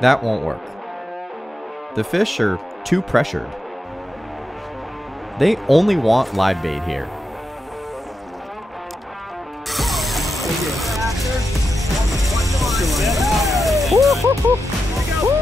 That won't work. The fish are too pressured. They only want live bait here.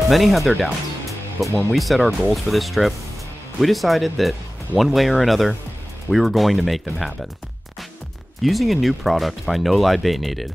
Many had their doubts, but when we set our goals for this trip, we decided that one way or another, we were going to make them happen. Using a new product by No Live Bait Needed,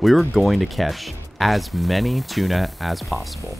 we were going to catch as many tuna as possible.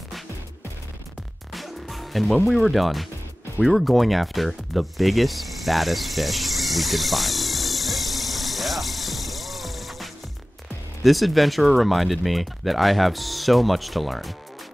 And when we were done, we were going after the biggest, baddest fish we could find. This adventure reminded me that I have so much to learn,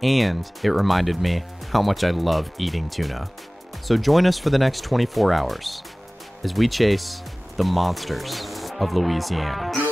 and it reminded me how much I love eating tuna. So join us for the next 24 hours as we chase the monsters of Louisiana.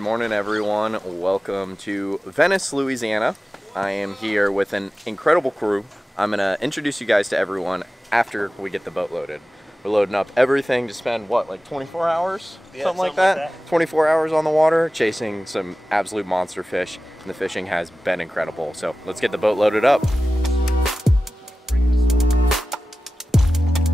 Good morning, everyone. Welcome to Venice, Louisiana. I am here with an incredible crew. I'm going to introduce you guys to everyone after we get the boat loaded. We're loading up everything to spend, what, like 24 hours? Yeah, something, like, something like that? that. 24 hours on the water, chasing some absolute monster fish. And the fishing has been incredible. So let's get the boat loaded up.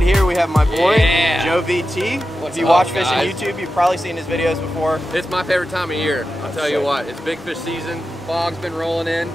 Right here we have my boy, Yeah. Joe VT. What's if you up, watch fishing guys? YouTube, you've probably seen his videos before. It's my favorite time of year. I'll tell you what, it's big fish season. Fog's been rolling in.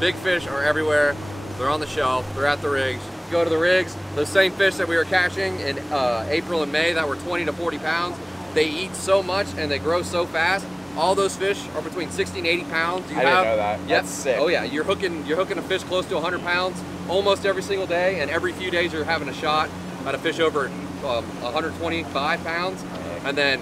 Big fish are everywhere. They're on the shelf. They're at the rigs. Go to the rigs. Those same fish that we were catching in uh, April and May that were 20 to 40 pounds, they eat so much and they grow so fast. All those fish are between 60 and 80 pounds. You I didn't have, know that. Yep. That's sick. Oh yeah, you're hooking you're hooking a fish close to 100 pounds almost every single day, and every few days you're having a shot at a fish over um, 125 pounds, and then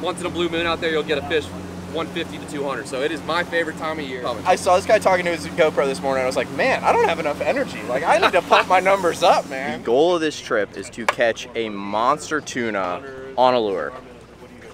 once in a blue moon out there, you'll get a fish 150 to 200. So it is my favorite time of year. I saw this guy talking to his GoPro this morning. I was like, man, I don't have enough energy. Like, I need to pump my numbers up, man. The goal of this trip is to catch a monster tuna on a lure.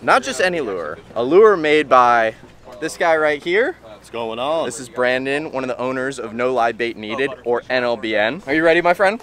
Not just any lure, a lure made by this guy right here. What's going on? This is Brandon, one of the owners of No Live Bait Needed, or NLBN. Are you ready, my friend?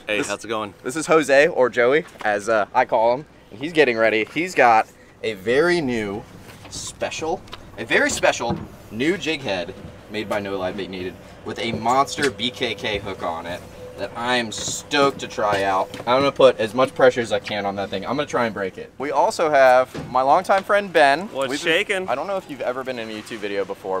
Hey, this- how's it going? This is Jose, or Joey, as uh, I call him. And he's getting ready. He's got a very new, special, a very special new jig head made by No Live Bait Needed with a monster BKK hook on it that I'm stoked to try out. I'm gonna put as much pressure as I can on that thing. I'm gonna try and break it. We also have my longtime friend Ben. What's We've been- shaking? I don't know if you've ever been in a YouTube video before,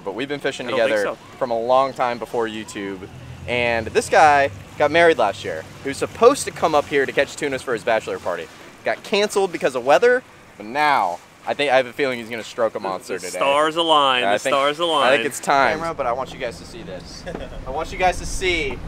but we've been fishing I together so. from a long time before YouTube. And this guy got married last year. He was supposed to come up here to catch tunas for his bachelor party. Got canceled because of weather, but now I think I have a feeling he's gonna stroke a monster The today. stars align. I The think- stars align. I think it's time. Camera, but I want you guys to see this. I want you guys to see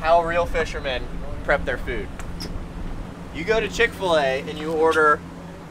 how real fishermen prep their food. You go to Chick-fil-A and you order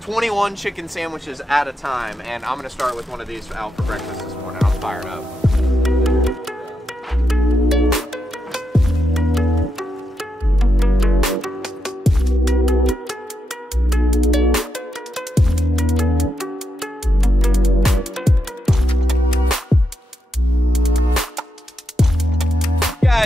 21 chicken sandwiches at a time, and I'm gonna start with one of these out for breakfast this morning. I'm fired up.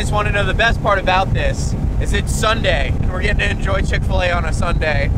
Guys want to know the best part about this is it's Sunday and we're getting to enjoy Chick-fil-A on a Sunday.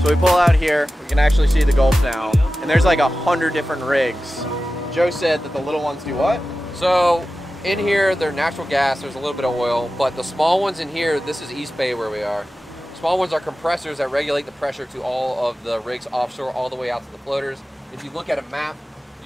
So we pull out here, we can actually see the Gulf now, and there's like a hundred different rigs. Joe said that the little ones do what? So in here, they're natural gas. There's a little bit of oil, but the small ones in here, this is East Bay where we are. Small ones are compressors that regulate the pressure to all of the rigs offshore, all the way out to the floaters. If you look at a map,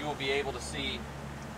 you will be able to see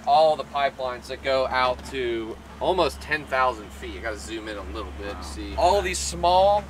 all the pipelines that go out to almost 10,000 feet. I gotta zoom in a little bit to see. All these small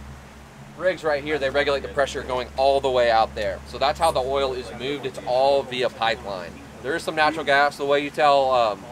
rigs right here, they regulate the pressure going all the way out there. So that's how the oil is moved. It's all via pipeline. There is some natural gas. The way you tell um,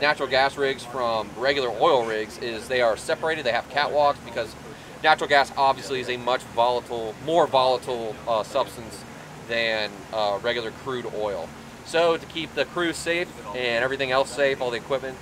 natural gas rigs from regular oil rigs is they are separated. They have catwalks because natural gas obviously is a much volatile, more volatile uh, substance than uh, regular crude oil. So to keep the crew safe and everything else safe, all the equipment,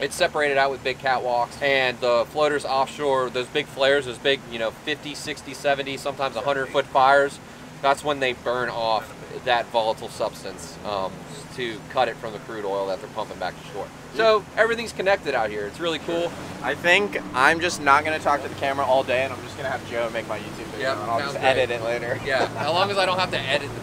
it's separated out with big catwalks. And the floaters offshore, those big flares, those big, you know, 50, 60, 70, sometimes 100 foot fires, that's when they burn off that volatile substance. Um, to cut it from the crude oil that they're pumping back to shore. Mm. So everything's connected out here. It's really cool. I think I'm just not gonna talk to the camera all day, and I'm just gonna have Joe make my YouTube video, Yep, and I'll just great. edit it later. Yeah, as long as I don't have to edit the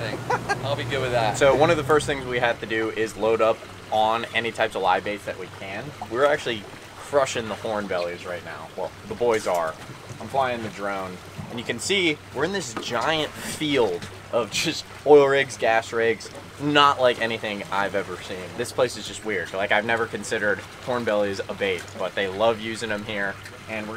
thing, I'll be good with that. So one of the first things we have to do is load up on any types of live baits that we can. We're actually crushing the horn bellies right now. Well, the boys are. I'm flying the drone, and you can see we're in this giant field of just oil rigs, gas rigs, not like anything I've ever seen. This place is just weird. Like I've never considered horn bellies a bait, but they love using them here, and we're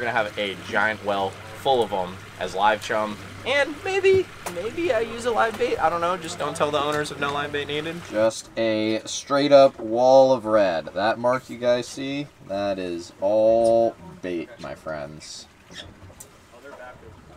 gonna have a giant well full of them as live chum. And maybe, maybe I use a live bait. I don't know. Just don't tell the owners of no live bait needed. Just a straight up wall of red. That mark you guys see, that is all bait, my friends.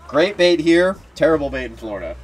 Great bait here, terrible bait in Florida.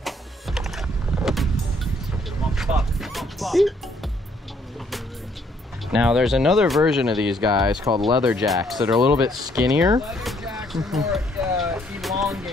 Now there's another version of these guys called leather jacks that are a little bit skinnier.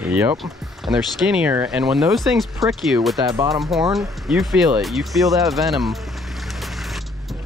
Yep. And they're skinnier, and when those things prick you with that bottom horn, you feel it. You feel that venom.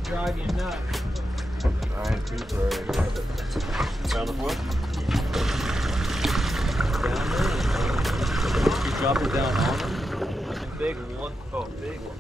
drive you nuts. Drop it down on them. Big one. Oh, big one.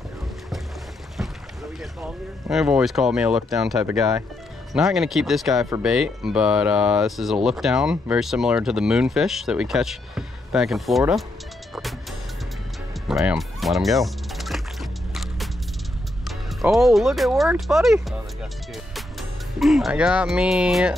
They've always called me a look down type of guy. Not gonna keep this guy for bait, but uh, this is a look down, very similar to the moonfish that we catch back in Florida. Bam, let him go. Oh, look, it worked, buddy. Oh, got. I got me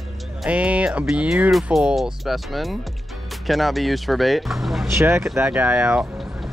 a beautiful specimen. Cannot be used for bait. Check that guy out.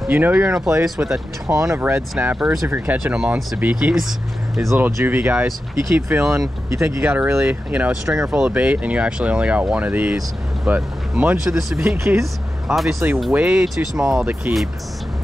You know you're in a place with a ton of red snappers if you're catching them on sabikis. These little juvie guys. You keep feeling, you think you got a really, you know, a stringer full of bait and you actually only got one of these. But munch of the sabikis, obviously way too small to keep,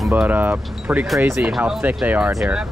but uh, pretty crazy how thick they are here.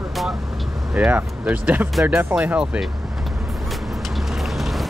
Yeah, there's def they're definitely healthy.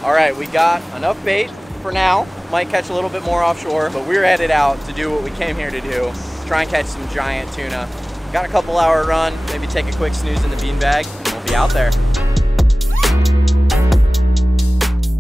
All right, we got enough bait for now. Might catch a little bit more offshore, but we're headed out to do what we came here to do. Try and catch some giant tuna. Got a couple hour run, maybe take a quick snooze in the beanbag, and we'll be out there.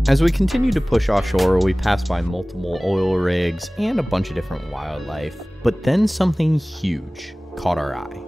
As we continue to push offshore, we pass by multiple oil rigs and a bunch of different wildlife, but then something huge caught our eye.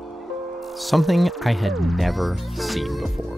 Something I had never seen before.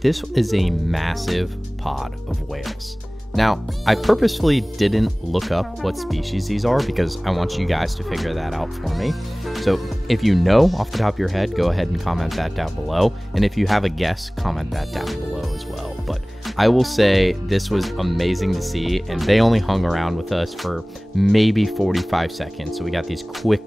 This is a massive pod of whales. Now, I purposefully didn't look up what species these are because I want you guys to figure that out for me. So, if you know off the top of your head, go ahead and comment that down below. And if you have a guess, comment that down below as well. But I will say this was amazing to see, and they only hung around with us for maybe 45 seconds. So we got these quick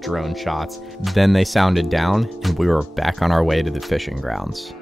drone shots. Then they sounded down, and we were back on our way to the fishing grounds.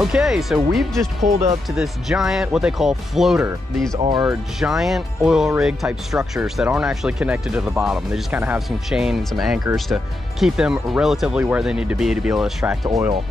Okay, so we've just pulled up to this giant, what they call floater. These are giant oil rig type structures that aren't actually connected to the bottom. They just kind of have some chain and some anchors to keep them relatively where they need to be to be able to extract oil.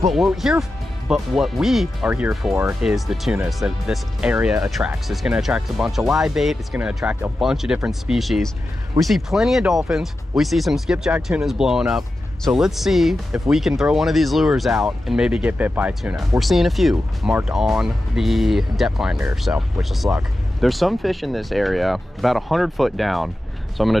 But here, but what we are here for is the tunas that this area attracts. It's gonna attract a bunch of live bait. It's gonna attract a bunch of different species. We see plenty of dolphins. We see some skipjack tunas blowing up. So let's see if we can throw one of these lures out and maybe get bit by a tuna. We're seeing a few marked on the depth finder, so wish us luck. There's some fish in this area, about 100 foot down. So I'm gonna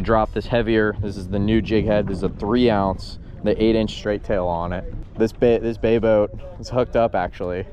drop this heavier. This is the new jig head. This is a three ounce, the eight inch straight tail on it. This bay, this bay boat is hooked up actually.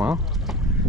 Well,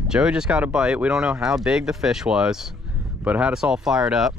Joey just got a bite. We don't know how big the fish was, but it had us all fired up.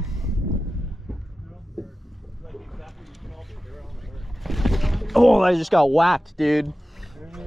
Oh, I just got whacked, dude.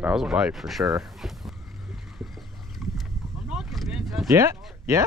That was a bite for sure. I'm not convinced that's Yeah, yeah.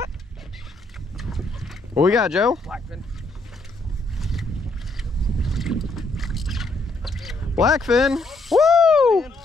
What we got, Joe? Blackfin. Blackfin. Woo!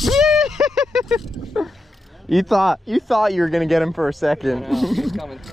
Yeah! you thought you thought you were gonna get him for a second. know, he's coming.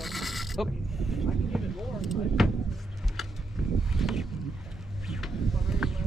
Oh,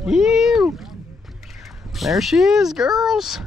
You. There she is, girls.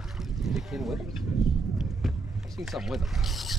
the kid with him. I seen something with him.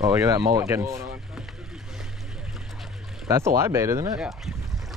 Oh, look at that mullet getting. Blowing on. That's the live bait, isn't it? Yeah.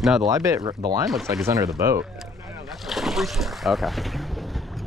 No, the live bait. The line looks like it's under the boat. That's a freak. Okay.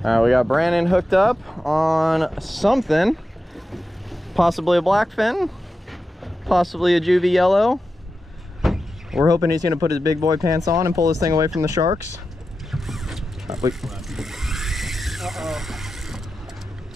All right, we got Brandon hooked up on something. Possibly a blackfin, possibly a juvie yellow. We're hoping he's gonna put his big boy pants on and pull this thing away from the sharks. Uh, wait.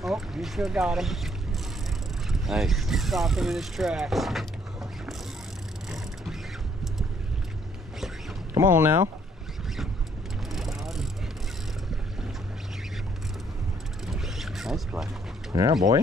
Oh, he still got him. Nice. Stopped him in his tracks. Come on now. Nice black. Yeah, boy.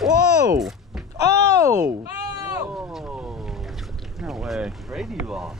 Whoa! Oh! Oh. No way. Brady ball.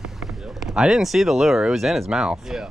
I didn't see the lure. It was in his mouth. Yeah.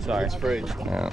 Sorry. It's free. Yeah.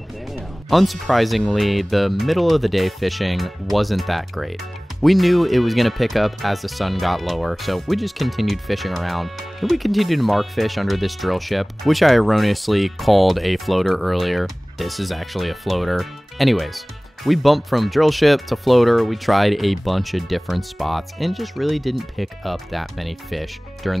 Damn. Unsurprisingly, the middle of the day fishing wasn't that great. We knew it was going to pick up as the sun got lower, so we just continued fishing around. And we continued to mark fish under this drill ship, which I erroneously called a floater earlier. This is actually a floater. Anyways, we bumped from drill ship to floater. We tried a bunch of different spots and just really didn't pick up that many fish during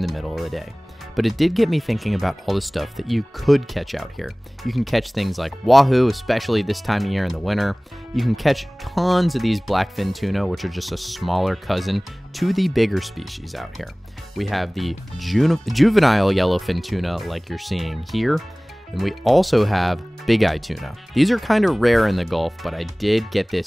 the middle of the day but it did get me thinking about all the stuff that you could catch out here. You can catch things like wahoo, especially this time of year in the winter. You can catch tons of these blackfin tuna, which are just a smaller cousin to the bigger species out here. We have the june- juvenile yellowfin tuna, like you're seeing here, and we also have big eye tuna. These are kind of rare in the Gulf, but I did get this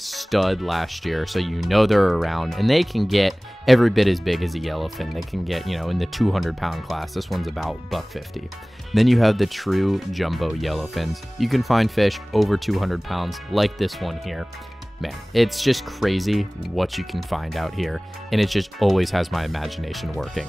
stud last year, so you know they're around, and they can get every bit as big as a yellowfin. They can get, you know, in the 200 pound class. This one's about buck 50. Then you have the true jumbo yellowfins. You can find fish over 200 pounds, like this one here. Man, it's just crazy what you can find out here, and it just always has my imagination working.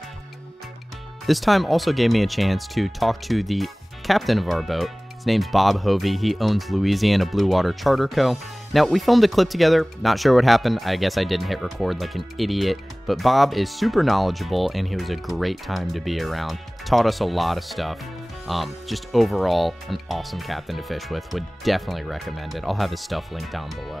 This time also gave me a chance to talk to the captain of our boat. His name's Bob Hovey. He owns Louisiana Blue Water Charter Co. Now, we filmed a clip together. Not sure what happened. I guess I didn't hit record like an idiot. But Bob is super knowledgeable and he was a great time to be around. Taught us a lot of stuff. Um, just overall, an awesome captain to fish with. Would definitely recommend it. I'll have his stuff linked down below.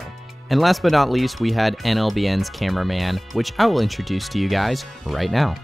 And last but not least, we had NLBN's cameraman, which I will introduce to you guys right now.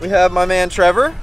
We have my man Trevor.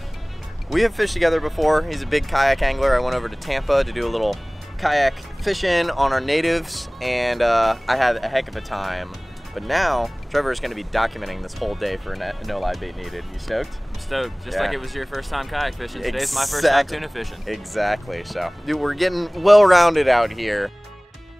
We have fished together before. He's a big kayak angler. I went over to Tampa to do a little kayak fishing on our natives, and uh, I had a heck of a time. But now Trevor is going to be documenting this whole day for no, no live bait needed. You stoked? I'm stoked. Just Yeah. like it was your first time kayak fishing. Today's my first time Exactly. tuna fishing. Exactly. So, dude, we're getting well rounded out here.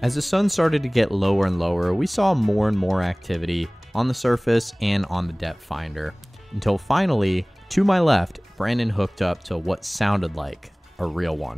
As the sun started to get lower and lower, we saw more and more activity on the surface and on the depth finder. Until finally, to my left, Brandon hooked up to what sounded like a real one.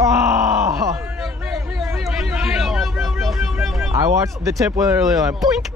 Oh. I watched the tip literally like boink.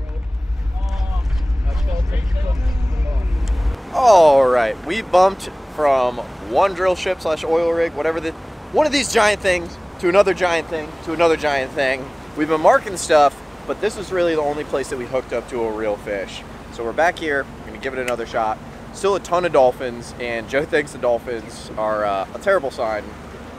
All right, we bumped from one drill ship slash oil rig, whatever the, one of these giant things to another giant thing to another giant thing. We've been marking stuff, but this was really the only place that we hooked up to a real fish. So we're back here, we're gonna give it another shot. Still a ton of dolphins, and Joe thinks the dolphins are uh, a terrible sign.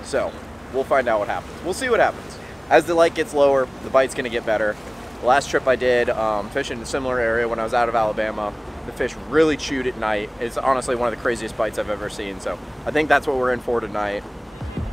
So we'll find out what happens. We'll see what happens. as the light gets lower, the bite's gonna get better. The last trip I did um, fishing in a similar area when I was out of Alabama, the fish really chewed at night. It's honestly one of the craziest bites I've ever seen. So I think that's what we're in for tonight.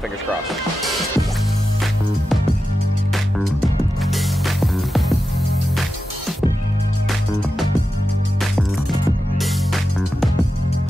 Fingers crossed.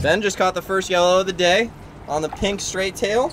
Ben just caught the first yellow of the day on the pink straight tail.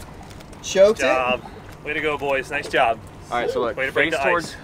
Choked job. Way to go, boys. Nice job. All right, so look, Way to break face the towards ice.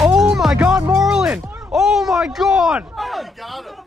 Oh my God, Marlin! Oh my God!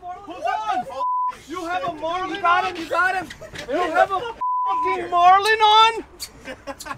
You have a marlin You got him, you got him. You have a fucking marlin on?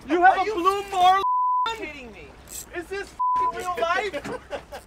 You have a blue marlin on? kidding me. Is this fucking real life?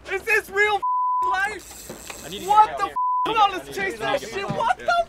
Is this real fucking life? What the f- Come on, let's chase that shit. What the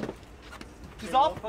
f- He's off.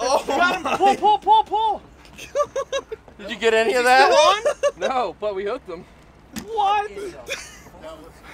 Oh, you got him. Pull, pull, pull, pull. Did you get any of that? No, but we hooked them. What?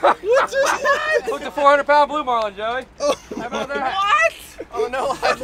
Hooked a 400 pound blue marlin, Joey. Oh. How about that? What? Oh no, I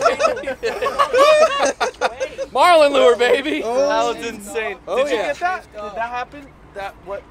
Marlin lure, baby. That was insane. Oh, Did you yeah. get that? Did that happen? That what?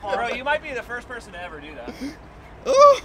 Bro, you might be the first person to ever do that. Oh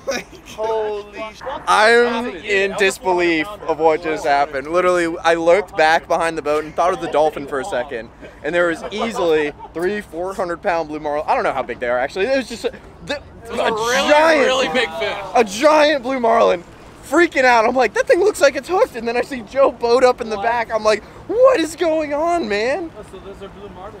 Holy sh- I'm in disbelief of what just happened. Literally, I looked back behind the boat and thought of the dolphin for a second, and there was easily three, four hundred pound blue marlin. I don't know how big they are actually. It was just a, the, a really, giant, really big fish. a giant blue marlin. Freaking out, I'm like, that thing looks like it's hooked, and then I see Joe boat up in the back. I'm like, what is going on, man? Oh, so those are blue marlin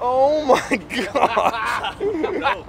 Oh my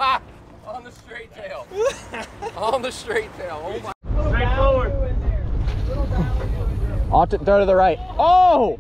god! On the straight tail. On the straight tail. Oh my. Straight forward. Off to, throw to the right. Oh!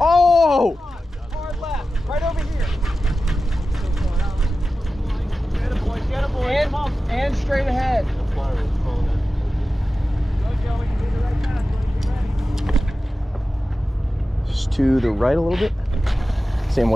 Oh! Right over here. And, and straight ahead. Just to the right a little bit. See him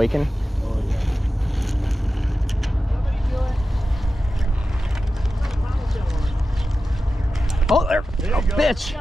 Oh, there. Oh, bitch.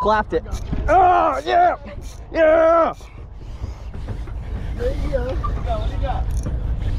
Clapped it. Oh, yeah. Yeah.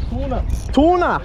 Tuna. Tuna.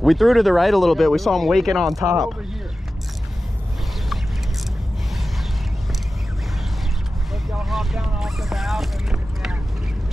We threw to the right a little bit. We saw him waking on top.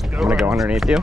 I'm gonna go underneath you.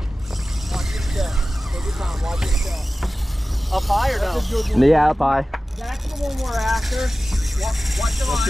Up high or no? Yeah, up high. That's the one we're after. Watch, watch the line.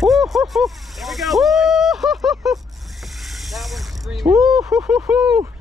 Woo-hoo-hoo. There we go. Woo-hoo-hoo. That one's screaming. Woo-hoo-hoo. Let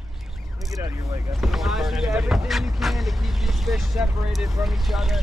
me get out of your way, guys. Do everything you can to keep these fish separated from each other.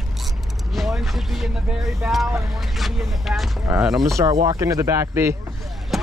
One should be in the very bow and one should be in the back. All right, I'm gonna start walking to the back B. The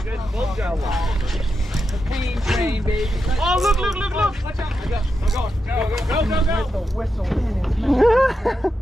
pain train, baby. Oh, look, look, look, look. Watch out. Go, go, go, go, go, go, go. With the whistle in his mouth.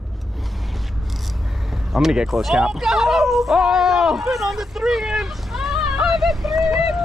I'm gonna get close, Cap. Oh, Oh! oh, oh. Been on the three inch. Ah, on the three inch,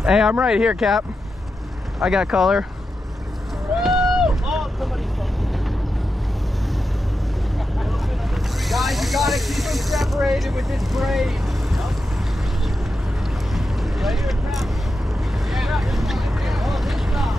baby. Hey, I'm right here, Cap. I got color. Oh, somebody's Guys, you gotta keep them separated with this braid. Right here, Cap. Yeah, this one right there. Oh, this stop.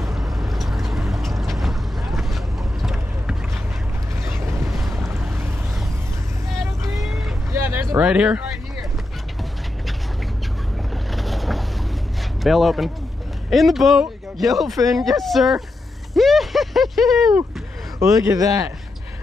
Yeah, there's a Right here? Right here. Bail open. In the boat. Yellowfin. Yes, sir. Look at that.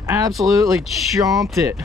Absolutely chomped it.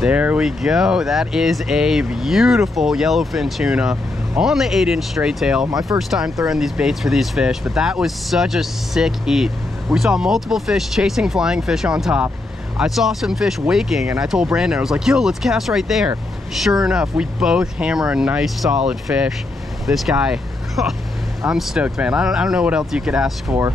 There we go. That is a beautiful yellowfin tuna on the 8 inch straight tail. My first time throwing these baits for these fish, but that was such a sick eat. We saw multiple fish chasing flying fish on top. I saw some fish waking and I told Brandon, I was like, yo, let's cast right there. Sure enough, we both hammer a nice solid fish. This guy, I'm stoked, man. I don't, I don't know what else you could ask for.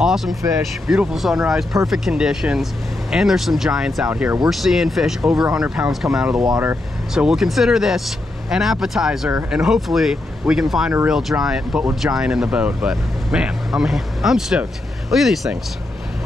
Awesome fish, beautiful sunrise, perfect conditions, and there's some giants out here. We're seeing fish over 100 pounds come out of the water. So we'll consider this an appetizer, and hopefully we can find a real giant, but with giant in the boat. But man, I'm I'm stoked. Look at these things.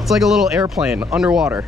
It's like a little airplane underwater.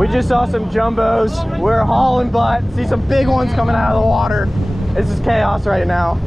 We just saw some jumbos. We're hauling butt. See some big ones coming out of the water. This is chaos right now.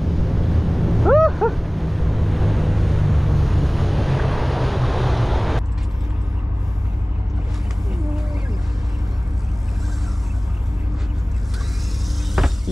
Talk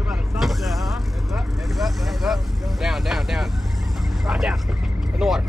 about a sunset, huh? Heads up, heads up, heads up. Down, down, down. Right down. In the water.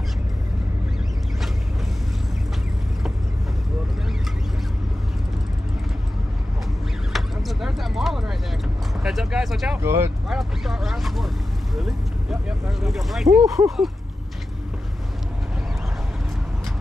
There's, there's that marlin right there. Heads up, guys. Watch out. Go ahead. Right off the start, right off the board. Really? Yep, yep. There we go. Right Woo-hoo.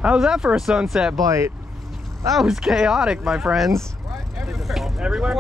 How's that for a sunset bite? That was chaotic, my friends. Right everywhere. Everywhere?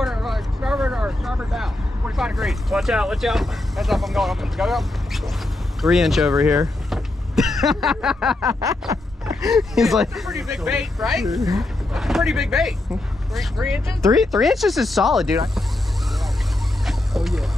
Starboard or starboard bow. 45 degrees. Watch out. Watch out. Heads up, I'm going. I'm going. Go, go. Three inch over here. He's like, That's a pretty big bait, right? That's a pretty big bait. Three, three inches? three three inches is solid, dude. Oh, yeah.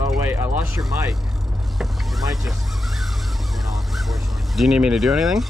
Oh wait, I lost your mic. Your mic just went off, unfortunately. Do you need me to do anything?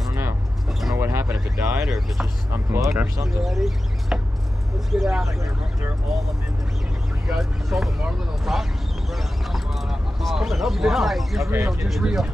I don't know. I don't know what happened. If it died or if it just unplugged or Okay. something. Let's get out of here. They're all up in there. You guys you saw the marlin on top? Coming up now. Just Okay, reel, get just it. reel.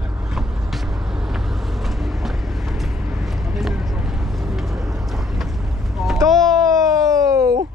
Oh!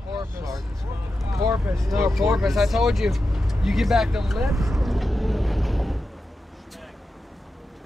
Porpoise, no, porpoise. I told you. You get back the lips.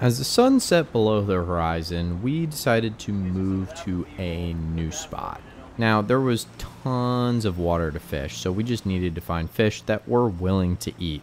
As the sun set below the horizon, we decided to move to a new spot. Now, there was tons of water to fish, so we just needed to find fish that were willing to eat.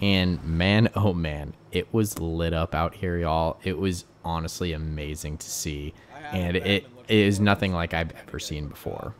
And man, oh man, it was lit up out here, y'all. It was honestly amazing to see. And it is nothing like I've ever seen before.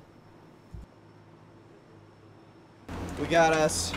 We got us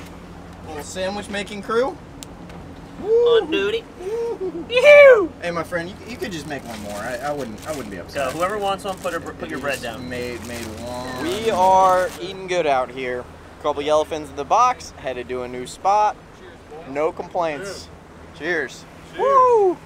a little sandwich making crew. On duty. Hey, my friend, you, you could just make one more. I, I wouldn't. I wouldn't be upset. So whoever wants one, put, her, put your bread down. Made made one. We are eating good out here. Couple yellowfins in the box. Headed to a new spot. No complaints. Cheers. Woo!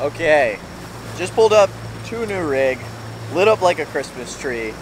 Okay, just pulled up to a new rig, lit up like a Christmas tree.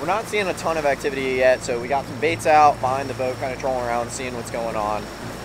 We're not seeing a ton of activity yet, so we got some baits out behind the boat, kind of trolling around, seeing what's going on.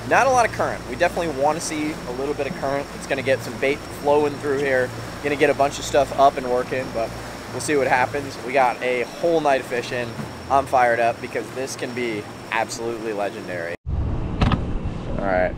Not a lot of current. We definitely want to see a little bit of current. It's going to get some bait flowing through here. Going to get a bunch of stuff up and working, but we'll see what happens. We got a whole night of fishing. I'm fired up because this can be absolutely legendary. All right,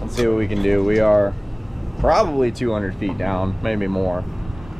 let's see what we can do. We are probably 200 feet down, maybe more.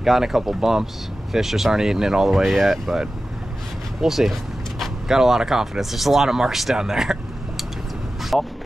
Gotten a couple bumps. Fish just aren't eating it all the way yet, but we'll see. Got a lot of confidence. There's a lot of marks down there.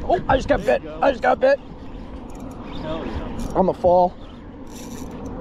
Oh, I just got bit. I just got bit. I'm a fall.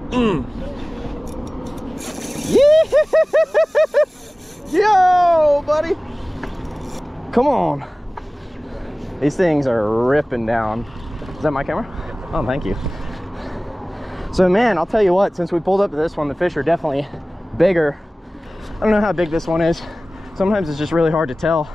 Mm. Yeah. Yo, buddy. Come on. These things are ripping down. Is that my camera? Oh, thank you. So man, I'll tell you what, since we pulled up to this one, the fish are definitely bigger. I don't know how big this one is. Sometimes it's just really hard to tell.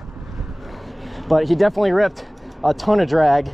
But he definitely ripped a ton of drag.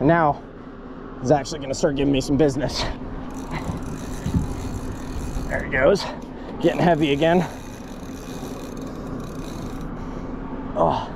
Now, he's actually gonna start giving me some business. There he goes. Getting heavy again. Oh,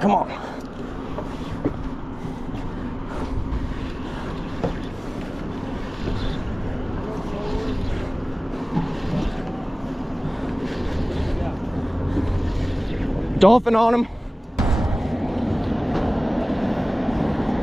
come on. Dolphin on him.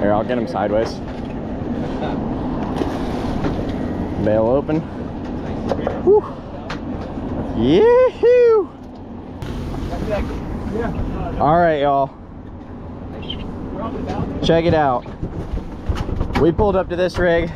Here, I'll get him sideways. Bail open. Yee-hoo! All right, y'all. Check it out. We pulled up to this rig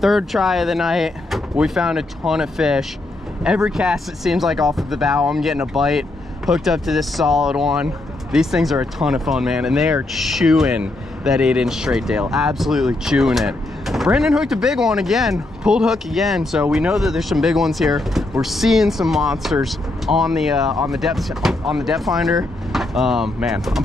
third try of the night. We found a ton of fish. Every cast, it seems like off of the bow, I'm getting a bite. Hooked up to this solid one. These things are a ton of fun, man, and they are chewing that eight inch straight tail, absolutely chewing it. Brandon hooked a big one again, pulled hook again, so we know that there's some big ones here. We're seeing some monsters on the uh, on the depth on the depth finder. Um, man, I'm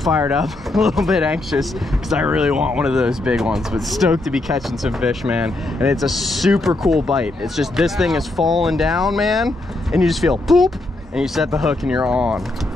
fired up, a little bit anxious because I really want one of those big ones, but stoked to be catching some fish, man. And it's a super cool bite. It's just this thing is falling down, man, and you just feel poop, and you set the hook and you're on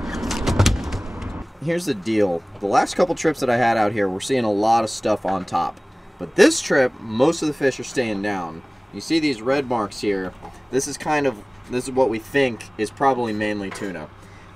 here's the deal. The last couple trips that I had out here, we're seeing a lot of stuff on top. But this trip, most of the fish are staying down. You see these red marks here. This is kind of, this is what we think is probably mainly tuna.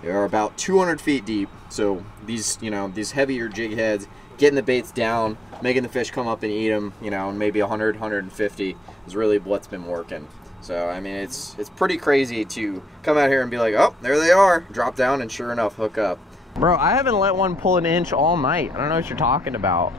They are about 200 feet deep. So these, you know, these heavier jig heads, getting the baits down, making the fish come up and eat them, you know, and maybe 100, 150 is really what's been working. So I mean, it's it's pretty crazy to come out here and be like, oh, there they are, drop down, and sure enough, hook up. Bro, I haven't let one pull an inch all night. I don't know what you're talking about.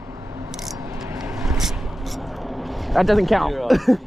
That doesn't count.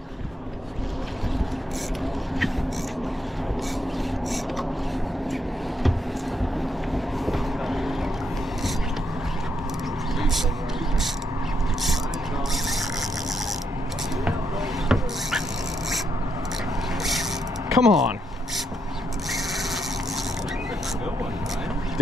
Come on.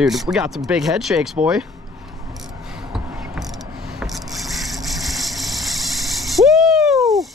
Dude, we got some big head shakes, boy. Woo!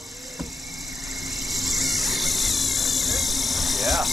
Yeah.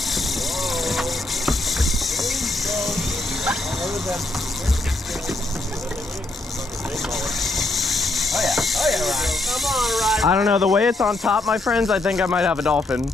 Oh yeah, oh yeah, Ryan. Come on, Ryan. I don't know. The way it's on top, my friends, I think I might have a dolphin.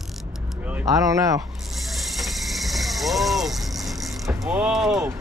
Really? I don't know. Whoa. Whoa.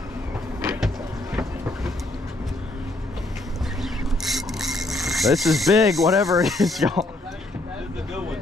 This is big, whatever it is, y'all. This a good one.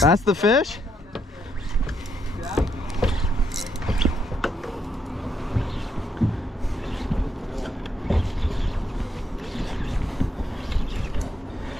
That's the fish?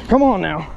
Come on now.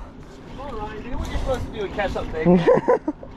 Come on, Ryan. Do what you're supposed to do and catch something big.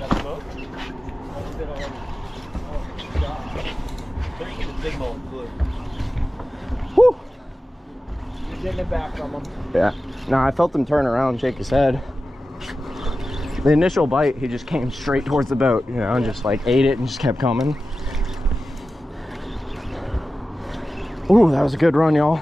Got smoke? Better get the big mullet, look. Whew. You're getting it back from him. Yeah. No, I felt him turn around shake his head. The initial bite, he just came straight towards the boat, you know, and just like ate it and just kept coming. Ooh, that was a good run, y'all.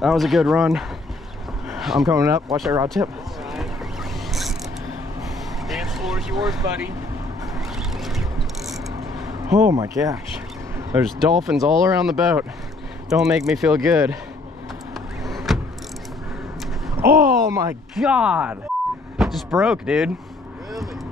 That was a good run. I'm coming up. Watch that rod tip. Dance floor is yours, buddy. Oh my gosh. There's dolphins all around the boat. Don't make me feel good. Oh my god. Just broke, dude.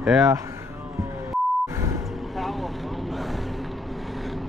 Yeah.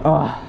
Oh.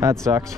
That sucks.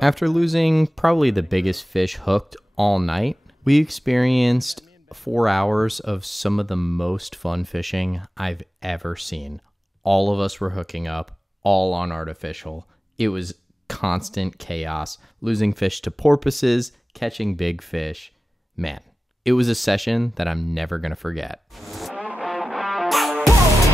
After losing probably the biggest fish hooked all night, we experienced four hours of some of the most fun fishing I've ever seen. All of us were hooking up, all on artificial. It was constant chaos, losing fish to porpoises, catching big fish. Man, it was a session that I'm never going to forget.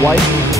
White.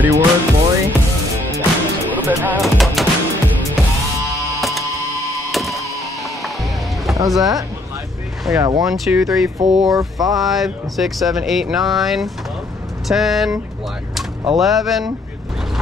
Pretty work, boy. A little bit How's that? I got one, two, three, four, five, six, seven, eight, nine, ten, eleven.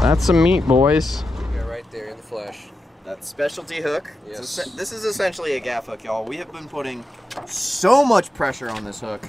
That's some meat, boys. Yeah, right there in the flesh. That specialty hook. Yes. This is essentially a gaff hook, y'all. We have been putting so much pressure on this hook.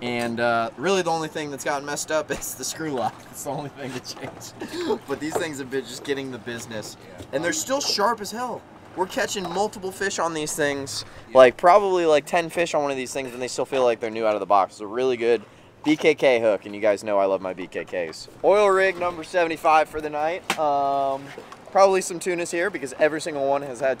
And uh, really, the only thing that's gotten messed up is the screw lock. It's the only thing that changed. but these things have been just getting the business, and they're still sharp as hell. We're catching multiple fish on these things, like probably like 10 fish on one of these things, and they still feel like they're new out of the box. It's a really good BKK hook, and you guys know I love my BKKs. Oil rig number 75 for the night. Um, probably some tunas here because every single one has had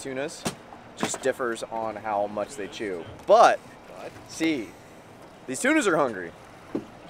tunas. Just differs on how much they chew. But, see, these tunas are hungry.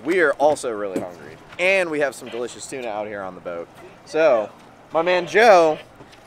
We are also really hungry. And we have some delicious tuna out here on the boat. So, my man Joe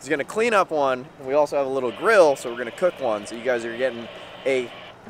is gonna clean up one. And we also have a little grill, so we're gonna cook one. So you guys are getting a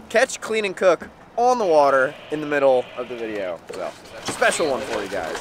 catch, clean, and cook on the water in the middle of the video. So, special one for you guys.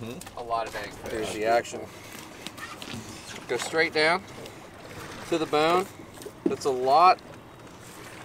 Gonna a lot of dang fish. Here's the action. Go straight down to the bone. That's a lot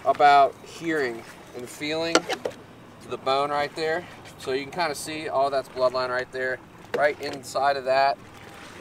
about hearing and feeling to the bone right there. So you can kind of see all that's bloodline right there. Right inside of that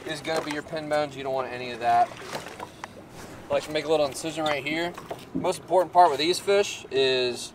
is gonna be your pin bones. You don't want any of that. Like to make a little incision right here. Most important part with these fish is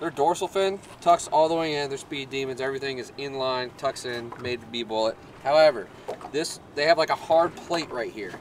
their dorsal fin tucks all the way in. Their speed demons, everything is in line, tucks in, made to be bullet. However, this they have like a hard plate right here.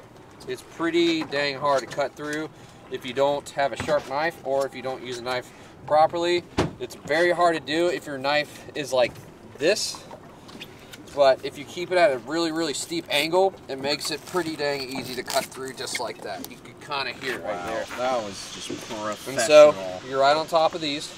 It's pretty dang hard to cut through if you don't have a sharp knife or if you don't use a knife properly. It's very hard to do if your knife is like this. But if you keep it at a really, really steep angle, it makes it pretty dang easy to cut through just like that. You can kind of hear it right there. that was just professional. And so you're right on top of these.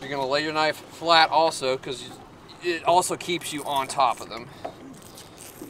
You're gonna lay your knife flat also because it also keeps you on top of them.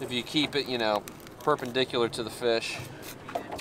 If you keep it, you know, perpendicular to the fish,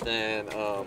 then um,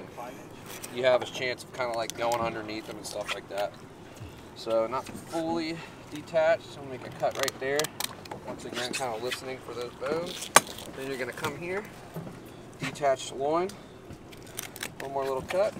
you have a chance of kind of like going underneath them and stuff like that. So not fully detached, so make a cut right there. Once again, kind of listening for those bones. Then you're gonna come here, detach the loin, one more little cut.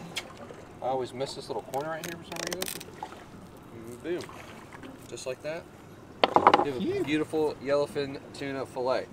I always miss this little corner right here for some reason. And boom. Just like that. You have a beautiful yellowfin tuna fillet.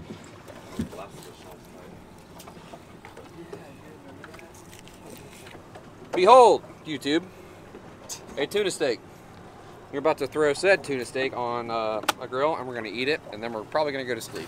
Behold, YouTube, a tuna steak. You're about to throw said tuna steak on uh, a grill and we're gonna eat it and then we're probably gonna go to sleep.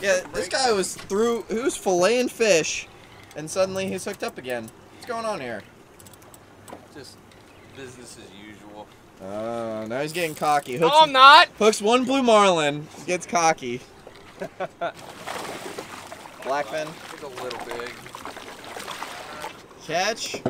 Yeah, this guy was through. He was filleting fish, and suddenly he's hooked up again. What's going on here? Just business as usual. Oh, now he's getting cocky. Hooks, No, I'm not! hooks one blue marlin, gets cocky. Blackfin, It's a little big. catch,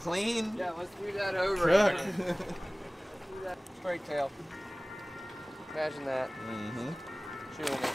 clean, Yeah, let's do that over. cook. Straight tail. Imagine that. mm-hmm. Chewing it.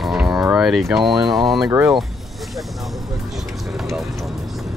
Alrighty, going on the grill.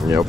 Yep.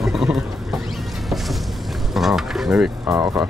oh, maybe. Oh, okay.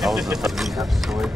That was the first you have soy.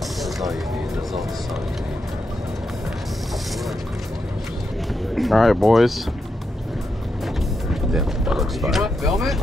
That's all you need. That's all the salt you need. All right, boys. Yeah, that looks You fine. want to film it?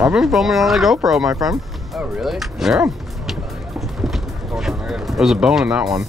I've been filming on the GoPro, my friend. Oh, really? Yeah. There's a bone in that one.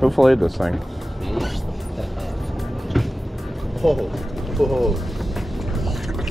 Who filleted this thing? Oh, oh,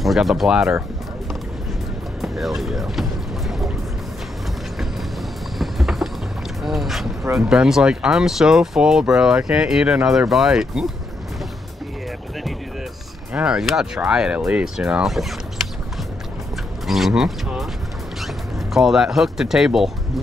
We got the platter. hell yeah. Ben's like, I'm so full, bro. I can't eat another bite. Hmm. Yeah, but then you do this. Yeah, you gotta try it at least, you know. Mm-hmm. Huh? Call that hook to table.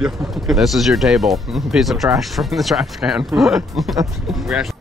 this is your table. Piece of trash from the trash can.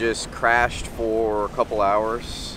just crashed for a couple hours,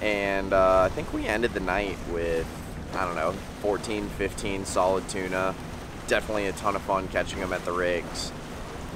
and uh, I think we ended the night with, I don't know, 14, 15 solid tuna. Definitely a ton of fun catching them at the rigs.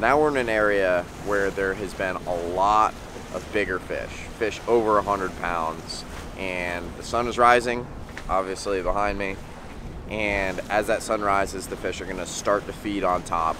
Now we're in an area where there has been a lot of bigger fish, fish over 100 pounds, and the sun is rising, obviously behind me. And as that sun rises, the fish are to start to feed on top.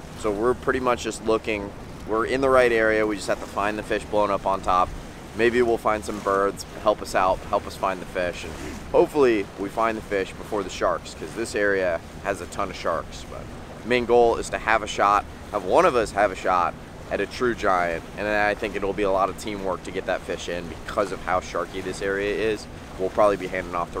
So we're pretty much just looking we're in the right area. We just have to find the fish blown up on top. Maybe we'll find some birds, help us out, help us find the fish, and hopefully we find the fish before the sharks, because this area has a ton of sharks. But main goal is to have a shot, have one of us have a shot at a true giant, and I think it'll be a lot of teamwork to get that fish in because of how sharky this area is. We'll probably be handing off the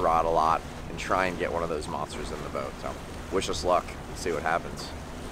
rod a lot and try and get one of those monsters in the boat. So wish us luck. and See what happens.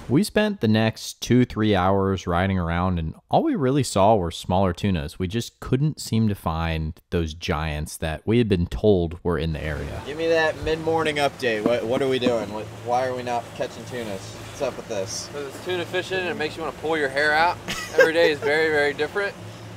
We spent the next two, three hours riding around, and all we really saw were smaller tunas. We just couldn't seem to find those giants that we had been told were in the area. Give me that mid-morning update. What, what are we doing? What, why are we not catching tunas? What's up with this? Because it's tuna fishing and it makes you want to pull your hair out. Every day is very, very different.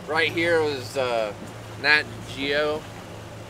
Right here was uh, Nat Geo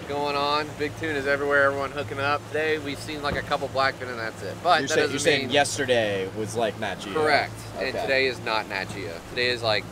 going on. Big tunas everywhere, everyone hooking up. Today we've seen like a couple blackfin and that's it. But You're, that say, you're saying yesterday was like Nat Geo. correct. And today is not Nat Geo. Today is like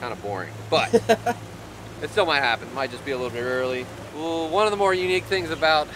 kind of boring. But it still might happen. It might just be a little bit early. Well, one of the more unique things about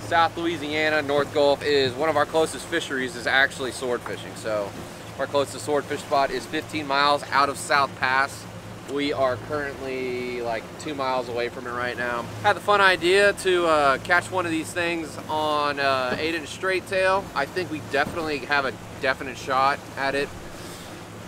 South Louisiana, North Gulf, is one of our closest fisheries is actually sword fishing. So our closest swordfish spot is 15 miles out of South Pass. We are currently like two miles away from it right now. Had the fun idea to uh, catch one of these things on uh, 8 inch straight tail. I think we definitely have a definite shot at it.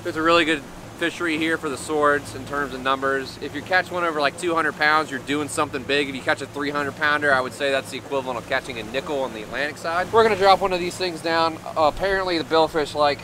There's a really good fishery here for the swords in terms of numbers. If you catch one over like 200 pounds, you're doing something big. If you catch a 300 pounder, I would say that's the equivalent of catching a nickel on the Atlantic side. We're gonna drop one of these things down. Uh, apparently the billfish like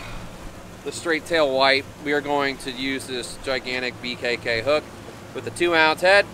the straight tail white. We are going to use this gigantic BKK hook with the two ounce head.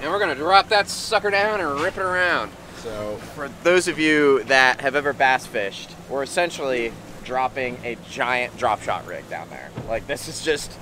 And we're gonna drop that sucker down and rip it around. So for those of you that have ever bass fished, we're essentially dropping a giant drop shot rig down there. Like this is just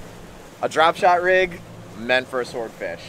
a drop shot rig meant for a swordfish.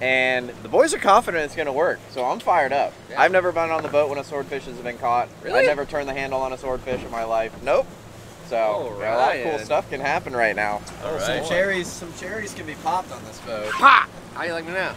And the boys are confident it's gonna work, so I'm fired up. Yeah. I've never been on the boat when a swordfish has been caught. Really? I never turned the handle on a swordfish in my life. Nope. So yeah, a lot of cool stuff can happen right now. Oh, some cherries, some cherries can be popped on this boat. Ha! How you like me now?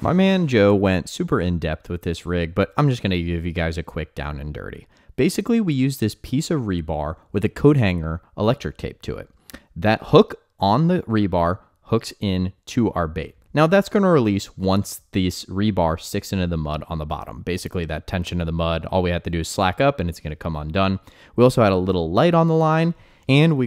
My man Joe went super in depth with this rig, but I'm just going to give you guys a quick down and dirty. Basically, we use this piece of rebar with a coat hanger electric tape to it. That hook on the rebar hooks in to our bait. Now that's going to release once this rebar sticks into the mud on the bottom. Basically that tension of the mud, all we have to do is slack up and it's going to come undone. We also had a little light on the line and we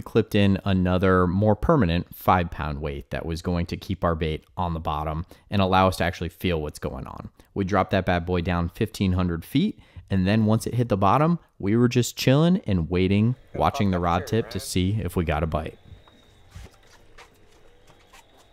clipped in another more permanent five pound weight that was going to keep our bait on the bottom and allow us to actually feel what's going on. We dropped that bad boy down 1500 feet. And then once it hit the bottom, we were just chilling and waiting, watching the rod tip to see if we got a bite.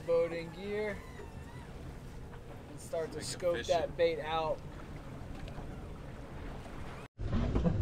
boat in gear and start to scope that bait out.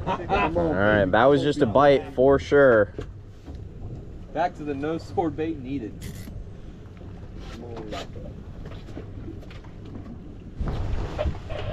All right, that was just a bite for sure. Back to the no sword bait needed.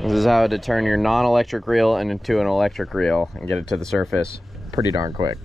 This is how to turn your non-electric reel into an electric reel and get it to the surface pretty darn quick.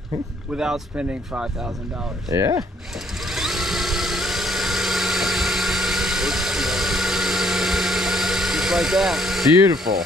Without spending five thousand dollars. Yeah. Like that. Beautiful.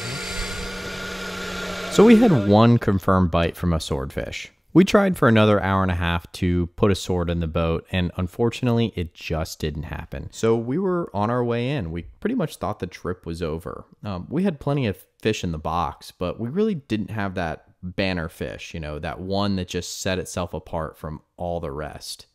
So we had one confirmed bite from a swordfish. We tried for another hour and a half to put a sword in the boat, and unfortunately, it just didn't happen. So we were on our way in. We pretty much thought the trip was over. Um, we had plenty of fish in the box, but we really didn't have that banner fish, you know, that one that just set itself apart from all the rest.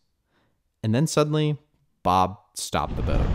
And then suddenly, Bob stopped the boat.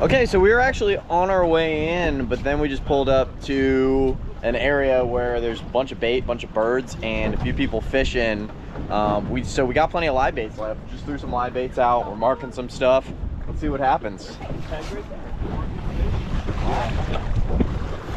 Okay, so we were actually on our way in, but then we just pulled up to an area where there's a bunch of bait, a bunch of birds, and a few people fishing. Um, we so we got plenty of live baits left. Just threw some live baits out. We're marking some stuff. Let's see what happens.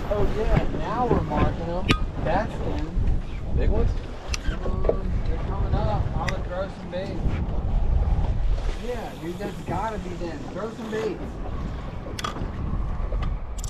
Oh yeah, now we're marking them. That's in. Big ones? Um, they're coming up. I'm gonna throw some bait. Yeah, dude, that's gotta be them. Throw some bait.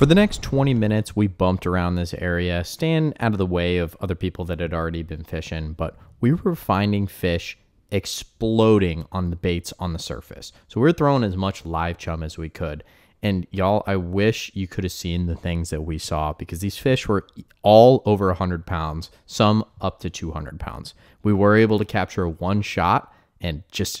For the next 20 minutes, we bumped around this area, staying out of the way of other people that had already been fishing, but we were finding fish exploding on the baits on the surface. So we were throwing as much live chum as we could. And y'all, I wish you could have seen the things that we saw because these fish were all over 100 pounds, some up to 200 pounds. We were able to capture one shot and just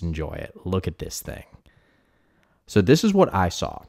enjoy it. Look at this thing. So this is what I saw.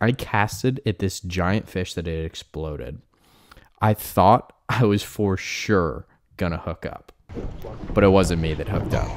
I casted at this giant fish that had exploded. I thought I was for sure gonna hook up, but it wasn't me that hooked up.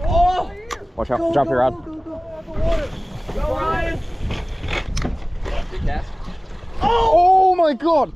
Oh! Watch out, drop your rod. Oh my god!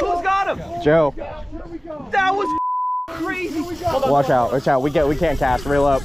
Who's got him? Joe, That was crazy. watch out, watch out. We get we can't cast, reel up.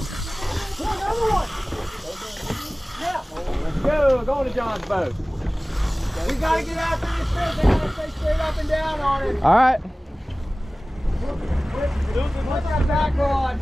Go, going to John's boat. We gotta get after this fish. They gotta stay straight up and down on it. Alright. What's that back rod?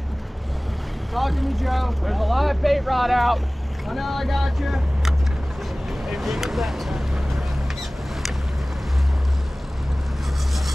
Talk to me, Joe. There's a live bait rod out. I know I got you.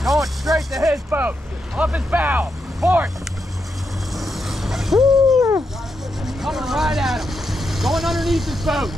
Going straight to his boat. Off his bow. Port. Woo! Coming right at him. Going underneath his boat.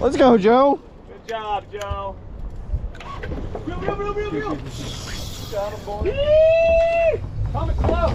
Let's go, Joe. Good job, Joe. Coming close.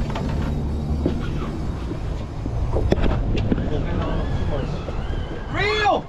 Reel!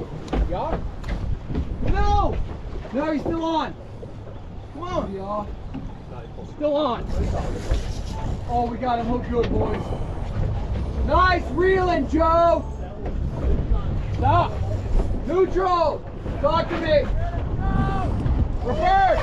Got him? No! No, he's still on. Come on, y'all. Still on. Oh, we got him hooked good, boys. Nice reeling, Joe. Stop. Neutral. Talk to me. Reverse.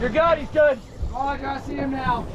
You're good, he's good. Roger, I gotta see him now.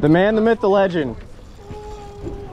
The man, the myth, the legend.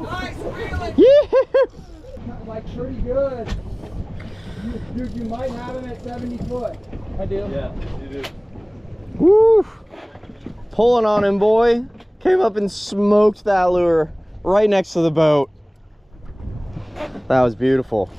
Nice reeling. Yeah. Like pretty good. You, dude, you might have him at 70 foot. I do. Yeah, you do. Woo! Pulling on him, boy. Came up and smoked that lure right next to the boat. That was beautiful.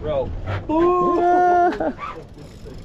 Bro.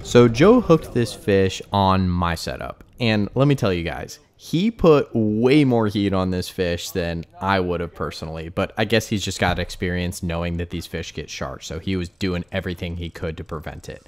So Joe hooked this fish on my setup. And let me tell you guys, he put way more heat on this fish than I would have personally. But I guess he's just got experience knowing that these fish get sharp. So he was doing everything he could to prevent it.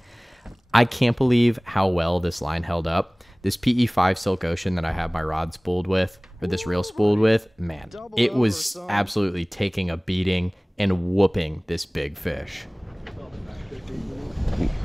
I can't believe how well this line held up. This PE5 Silk Ocean that I have my rod spooled with, or this reel spooled with, man, it was absolutely taking a beating and whooping this big fish.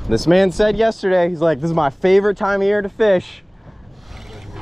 This man said yesterday, he's like, this is my favorite time of year to fish.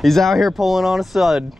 He's out here pulling on a sud.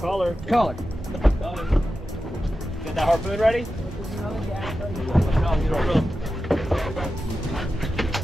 Caller. Color. Caller. Get that harpoon ready?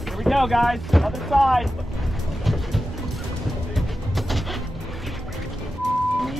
Here we go, guys. Other side.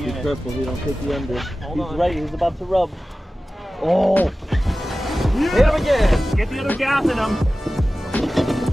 Be careful, he don't take the under. Hold he's on. right, he's about to rub. Oh! Hit him again. Get the other gaff in him.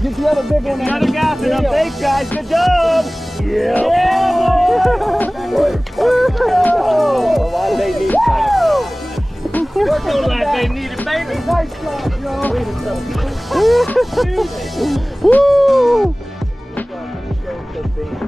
Get the other big one Get The other gaff in him. Thanks, guys. Good job. Yeah! Yeah, boy. Oh, well, they need Work on that they needed, baby. Nice job, Joe. Woo!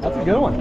That's a good one.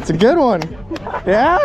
It's a good one. Yeah?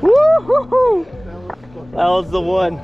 Woo! That was the one.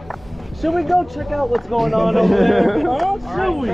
Should we go check out what's going on over there? Should we?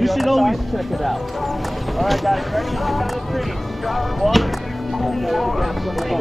You should always check it out. All right, guys. Ready? On the count of three. One.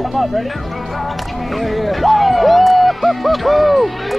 Come on, ready?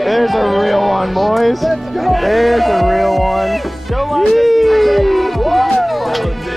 There's a real one, boys. There's a real one.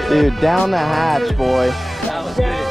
Dude, down the hatch, boy.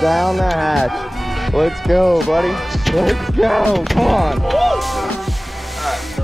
Down the hatch. Let's go, buddy. Let's go. Come on.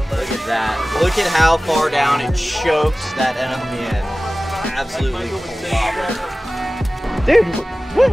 Look at that. Look at how far down it chokes that NLBN. Absolutely Dude, what?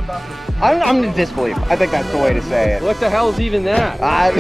I'm, I'm in disbelief. I think that's the way to say it. What the hell's even that? I,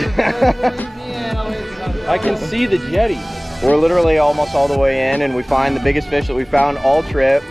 I can see the jetty. we're literally almost all the way in, and we find the biggest fish that we found all trip.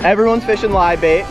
Everyone's fishing live bait.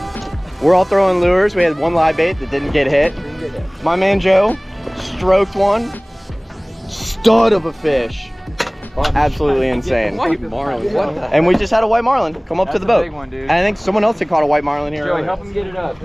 We're all throwing lures. We had one live bait that didn't get hit. My man Joe stroked one. Stud of a fish. Absolutely insane. White marlin. What the And we just had a white marlin come up to the boat. big one, dude. And I think someone else had caught a white marlin here. Joey, earlier. help him get it up.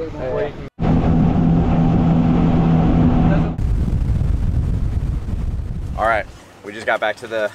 All right, we just got back to the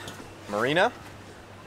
marina.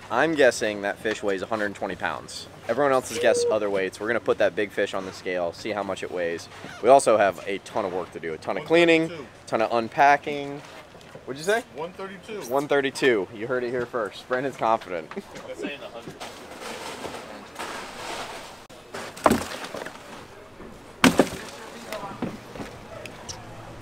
I'm guessing that fish weighs 120 pounds. Everyone else has guessed other weights. We're gonna put that big fish on the scale, see how much it weighs. We also have a ton of work to do, a ton of cleaning, a ton of unpacking. What'd you say? 132. 132. You heard it here first. Brandon's confident.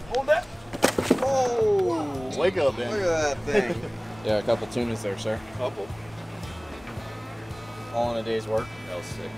Hold that. Oh, wake up, Dan. Look at that thing. Yeah, a couple tunas there, sir. Couple. All in a day's work. That was sick.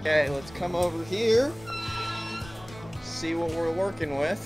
Okay, let's come over here. See what we're working with.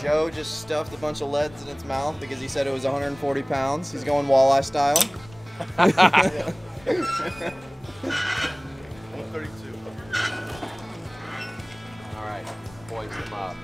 Joe just stuffed a bunch of leads in its mouth because he said it was 140 pounds. He's going walleye style. 132. All right, boys them up.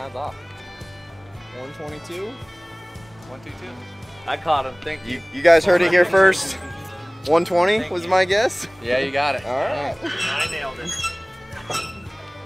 Hands off. 122. One, two, two. I caught him. Thank you. You, you guys heard it here first. 120 was my guess. Yeah, you got it. All right. I nailed it.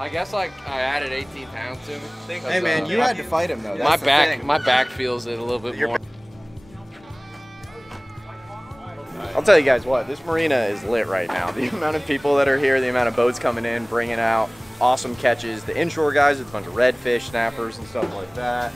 I guess like I added 18 pounds to me. Hey man, uh, you had to fight him though. That's my back, thing. my back feels it a little bit Your more. I'll tell you guys what, this marina is lit right now. The amount of people that are here, the amount of boats coming in, bringing out awesome catches. The inshore guys with a bunch of redfish, snappers, and stuff like that.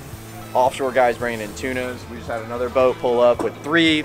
Offshore guys bringing in tunas. We just had another boat pull up with three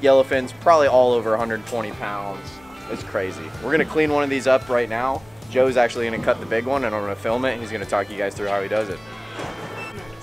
yellowfins, probably all over 120 pounds. It's crazy. We're gonna clean one of these up right now. Joe's actually gonna cut the big one, and I'm gonna film it. He's gonna talk you guys through how he does it.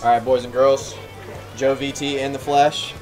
All right, boys and girls. Joe VT in the flesh.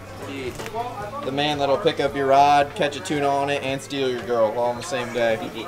The man that'll pick up your rod, catch a tuna on it, and steal your girl all on the same day.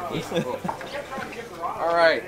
All right.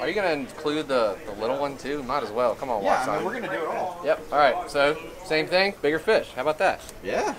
Are you gonna include the, the little one too? Might as well. Come on, yeah, I mean, we're gonna do it all. Yep. All right. So same thing, bigger fish. How about that? Yeah.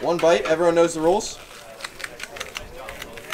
One bite. Everyone knows the rules.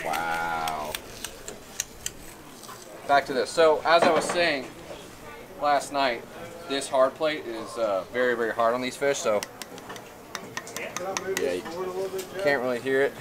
Wow. Back to this. So as I was saying last night, this hard plate is uh, very very hard on these fish. So yeah, you can't really hear it,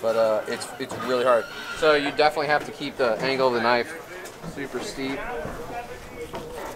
but uh, it's it's really hard. So you definitely have to keep the angle of the knife super steep.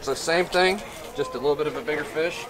So same thing, just a little bit of a bigger fish.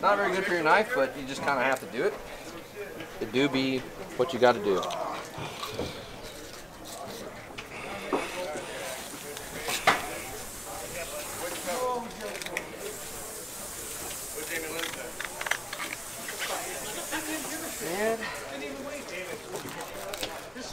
Not very good for your knife, but you just kind of have to do it. It do be what you got to do. And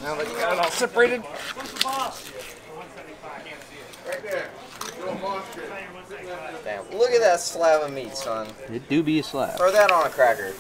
now that you got it all separated, Damn. Look at that slab of meat, son. it do be a slab. Throw that on a cracker.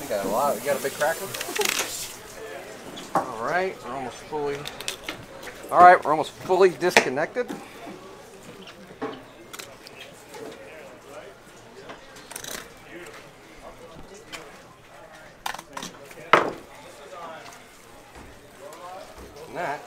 We got a lot. We got a big cracker. All right, we're almost fully. All right, we're almost fully disconnected. That.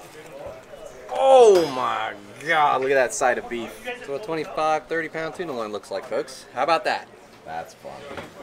Oh my God! Look at that side of beef. That's what a 25, 30 pound tuna loin looks like, folks. How about that? That's fun.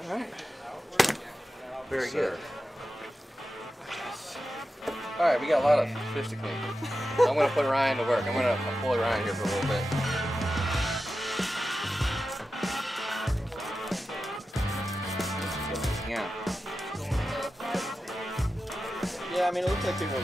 All right. Very good. All right, we got a lot of fish to clean. I'm gonna put Ryan to work. I'm gonna pull Ryan here for a little bit. Yeah. Yeah, I mean, it looks like people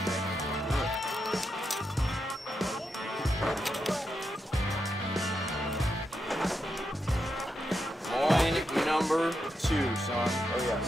number two, son. Oh, yes.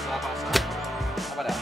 Side by side. How about that?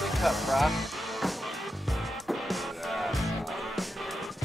Big cut, fry.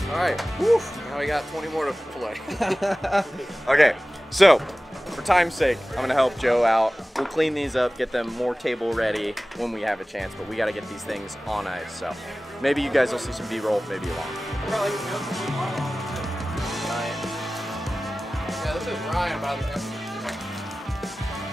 All right. Woo. Now we got 20 more to play. Okay, so for time's sake, I'm gonna help Joe out. We'll clean these up, get them more table ready when we have a chance, but we gotta get these things on ice. So maybe you guys will see some B-roll, maybe you won't. Yeah, Ryan about the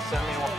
Send me one.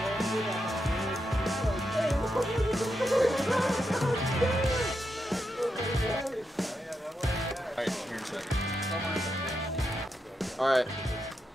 All right.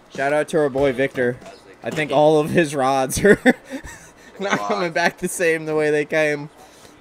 Shout out to our boy Victor. I think all of his rods are not coming back the same the way they came.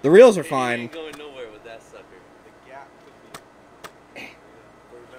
The reels are fine. going nowhere with that sucker.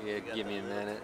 Yeah, give me a minute.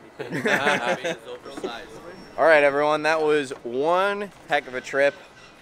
All right, everyone, that was one heck of a trip.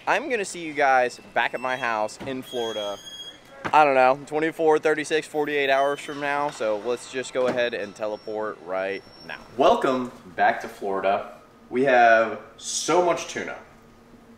I'm gonna see you guys back at my house in Florida. I don't know, 24, 36, 48 hours from now. So let's just go ahead and teleport right now. Welcome back to Florida. We have so much tuna.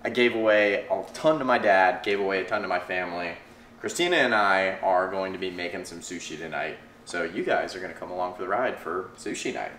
I gave away a ton to my dad, gave away a ton to my family. Christina and I are going to be making some sushi tonight. So you guys are gonna come along for the ride for sushi night.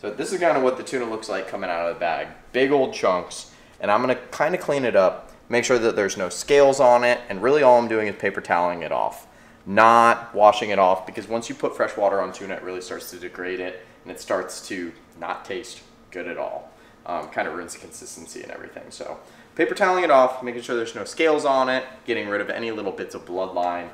So this is kind of what the tuna looks like coming out of the bag. Big old chunks. And I'm gonna kind of clean it up, make sure that there's no scales on it, and really all I'm doing is paper toweling it off. Not washing it off because once you put fresh water on tuna, it really starts to degrade it and it starts to not taste good at all. Um, kind of ruins the consistency and everything. So paper toweling it off, making sure there's no scales on it, getting rid of any little bits of bloodline,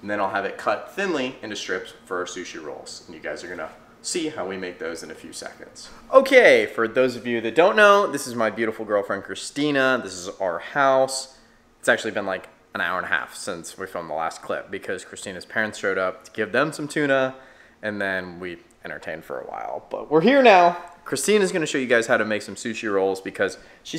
and then I'll have it cut thinly into strips for our sushi rolls. And you guys are gonna see how we make those in a few seconds. Okay, for those of you that don't know, this is my beautiful girlfriend Christina. This is our house. It's actually been like an hour and a half since we filmed the last clip because Christina's parents showed up to give them some tuna and then we entertained for a while. But we're here now. Christina's gonna show you guys how to make some sushi rolls because she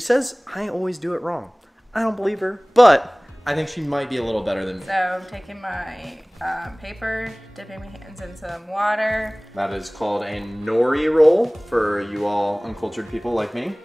says I always do it wrong. I don't believe her, but I think she might be a little better than me. So I'm taking my um, paper, dipping my hands in some water. That is called a nori roll for you all uncultured people like me.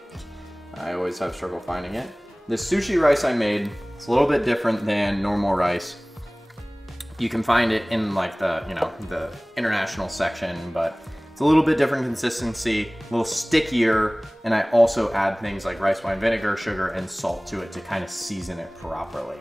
I always have struggle finding it. The sushi rice I made is a little bit different than normal rice. You can find it in like the, you know, the international section, but it's a little bit different consistency, a little stickier, and I also add things like rice wine vinegar, sugar, and salt to it to kind of season it properly.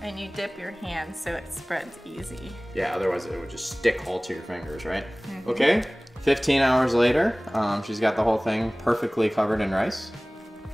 And you dip your hand so it spreads easy. Yeah, otherwise it would just stick all to your fingers, right? Mhm. Okay, 15 hours later, um, she's got the whole thing perfectly covered in rice.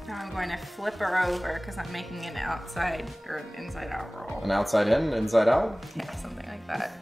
Now I'm going to flip her over because I'm making an outside or an inside out roll. An outside in, inside out. Yeah, something like that.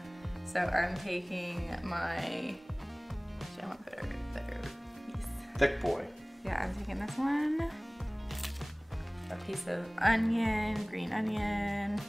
So I'm taking my, should I want to put her better piece? Thick boy. Yeah, I'm taking this one. A piece of onion, green onion.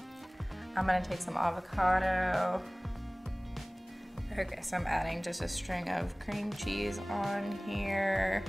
I'm gonna take some avocado. Okay, so I'm adding just a string of cream cheese on here.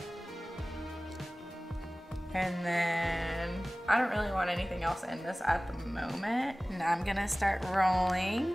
And then I don't really want anything else in this at the moment. Now I'm gonna start rolling.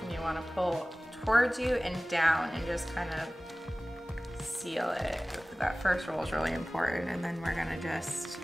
And you wanna pull towards you and down and just kind of seal it. That first roll is really important and then we're gonna just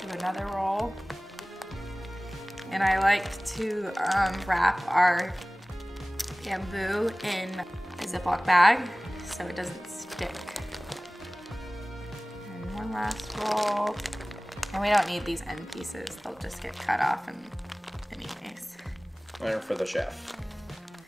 do another roll. And I like to um, wrap our bamboo in a Ziploc bag so it doesn't stick. And one last roll. And we don't need these end pieces, they'll just get cut off in anyways. Winner for the chef.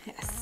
Yes.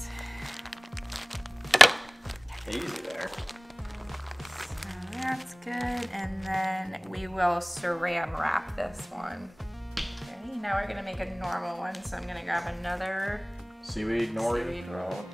Easy there. So that's good. And then we will saran wrap this one. Okay, now we're gonna make a normal one. So I'm gonna grab another Seaweed nori. seaweed roll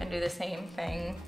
and do the same thing.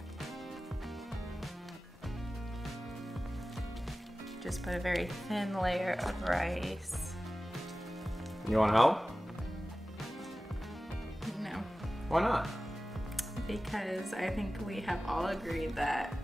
Just put a very thin layer of rice. You want help? No, Why not? Because I think we have all agreed that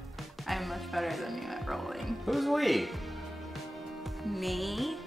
I'm much better than you at rolling. Who's we? Me,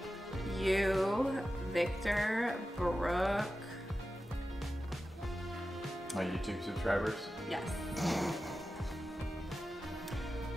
you, Victor, Brooke. My YouTube subscribers. Yes.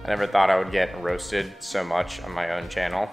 I never thought I would get roasted so much on my own channel,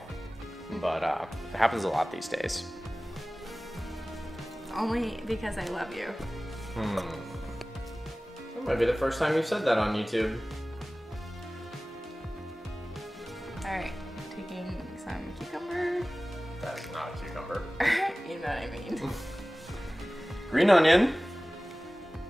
but uh, it happens a lot these days. Only because I love you. Hmm. That might be the first time you've said that on YouTube. right, taking some cucumber. That's not a cucumber. you know what I mean. Green onion.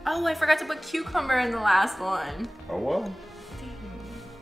Oh, I forgot to put cucumber in the last one. Oh well. Dang.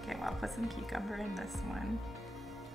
Okay, well, I'll put some cucumber in this one.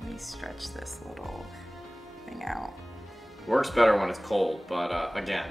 Let me stretch this little thing out. Works better when it's cold, but uh, again,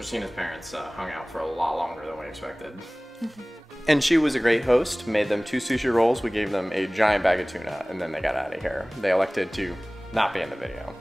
Christina's parents uh, hung out for a lot longer than we expected. and she was a great host, made them two sushi rolls, we gave them a giant bag of tuna, and then they got out of here. They elected to not be in the video.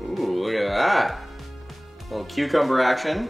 Ooh, look at that. little cucumber action.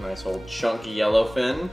Nice old chunky yellowfin.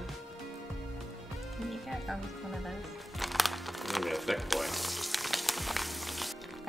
Can you get um, one of those? Maybe a thick boy.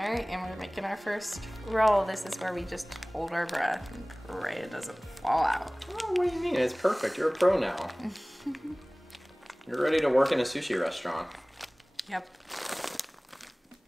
All right, and we're making our first roll. This is where we just hold our breath and pray it doesn't fall out. Oh, what do you mean? It's perfect. You're a pro now. You're ready to work in a sushi restaurant. Yep.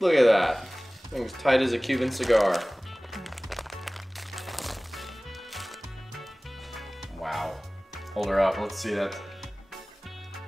Look at that. Thing's tight as a Cuban cigar. Wow. Hold her up. Let's see that.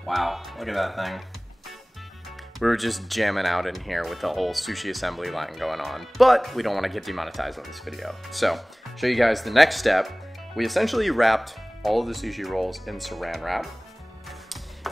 Wow. Look at that thing. We were just jamming out in here with the whole sushi assembly line going on, but we don't want to get demonetized on this video. So, show you guys the next step. We essentially wrapped all of the sushi rolls in saran wrap.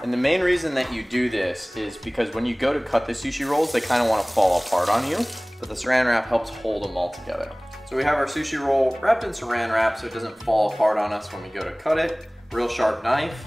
And the main reason that you do this is because when you go to cut the sushi rolls, they kind of want to fall apart on you, but the saran wrap helps hold them all together. So we have our sushi roll wrapped in saran wrap so it doesn't fall apart on us when we go to cut it. Real sharp knife,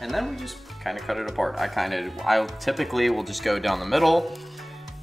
and then we just kind of cut it apart. I kind of, I typically will just go down the middle,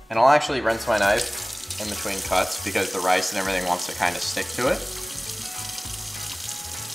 and I'll actually rinse my knife in between cuts because the rice and everything wants to kind of stick to it.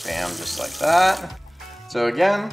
Bam, just like that. So again,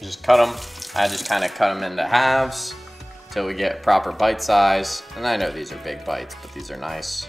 just cut them. I just kind of cut them into halves until we get proper bite size. And I know these are big bites, but these are nice.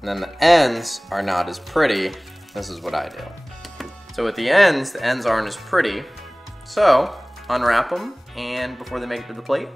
And then the ends are not as pretty. This is what I do. So with the ends, the ends aren't as pretty. So unwrap them and before they make it to the plate.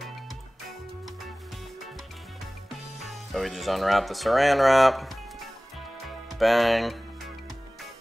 So we just unwrap the saran wrap, bang,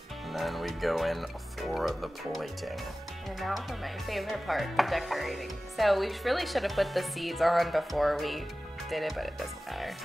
and then we go in for the plating. And now for my favorite part, the decorating. So we really should have put the seeds on before we did it, but it doesn't matter.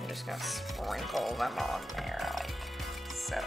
I'm just gonna sprinkle them on there like so.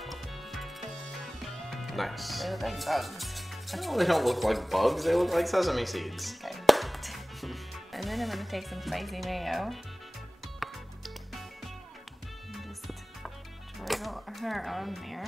Nice. They look like bugs. No, they don't look like bugs, they look like sesame seeds. Okay. and then I'm gonna take some spicy mayo. And just drizzle her on there.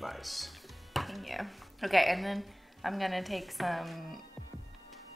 Nice. Thank you. Okay, and then I'm gonna take some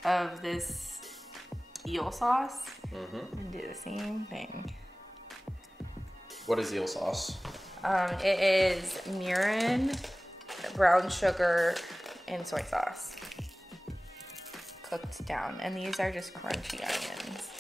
of this eel sauce Mm-hmm. and do the same thing. What is eel sauce? Um, it is mirin, brown sugar, and soy sauce cooked down. And these are just crunchy onions.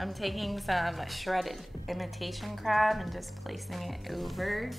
I'm taking some shredded imitation crab and just placing it over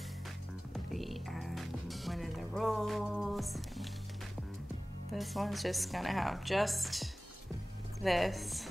the um, one of the rolls. This one's just gonna have just this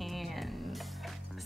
and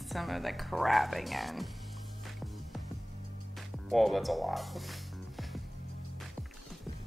some of the crab again. Whoa, that's a lot.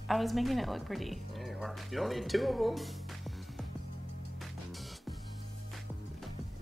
I was making it look pretty. There you are. You don't need two of them.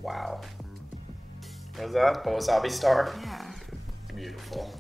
Wow. What is that? A wasabi star? Yeah. Beautiful.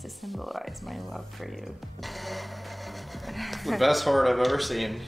To symbolize my love for you. the best heart I've ever seen.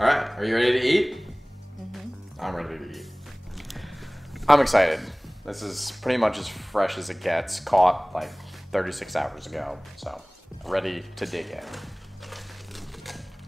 All right, are you ready to eat? Mm-hmm. I'm ready to eat. I'm excited. This is pretty much as fresh as it gets. Caught like 36 hours ago, so ready to dig in.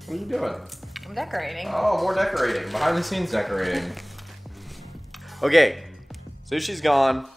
What are you doing? I'm decorating. Oh, more decorating. Behind the scenes decorating. Okay, sushi's gone.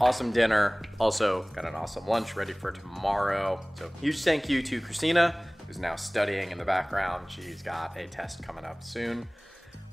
Awesome dinner. Also, got an awesome lunch ready for tomorrow. So, huge thank you to Christina, who's now studying in the background. She's got a test coming up soon.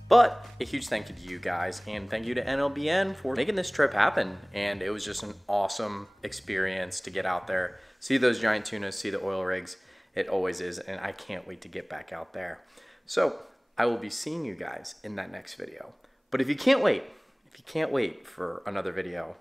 But a huge thank you to you guys, and thank you to NLBN for making this trip happen. And it was just an awesome experience to get out there, see those giant tunas, see the oil rigs. It always is, and I can't wait to get back out there. So I will be seeing you guys in that next video. But if you can't wait, If you can't wait for another video,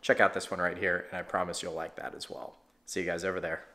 check out this one right here, and I promise you'll like that as well. See you guys over there.